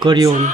그리운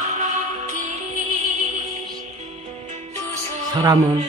사람은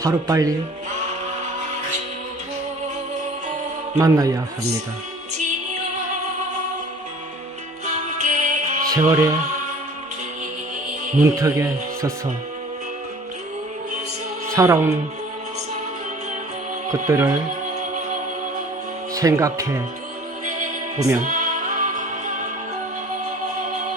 하루빨리 만나야 합니다. 세월의 문턱에 서서 살아온 것들을 생각해 보면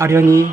아련히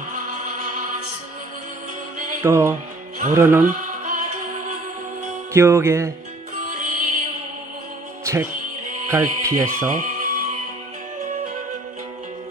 떠오르는 기억의 책갈피에서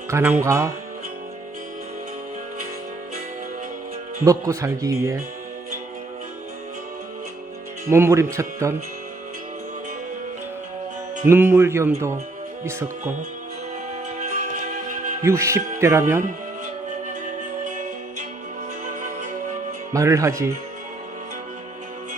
가난과 먹고 살기 위해 몸부림쳤던 눈물겸도 있었고 60대라면 말을 하지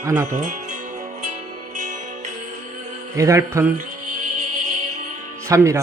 않아도 애달픈 삶이라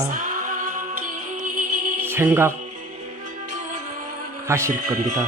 생각하실 겁니다.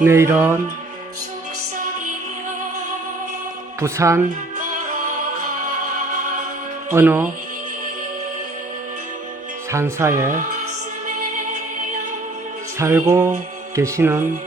내일은 부산 어느 산사에 살고 계시는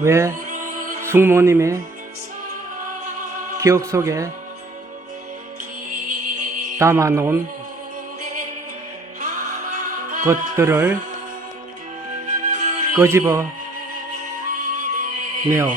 왜 숙모님의 기억 속에 담아놓은 것들을 끄집어 내어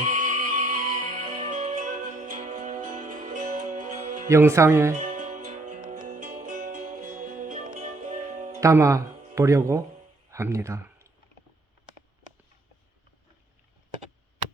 영상에 담아 보려고 합니다.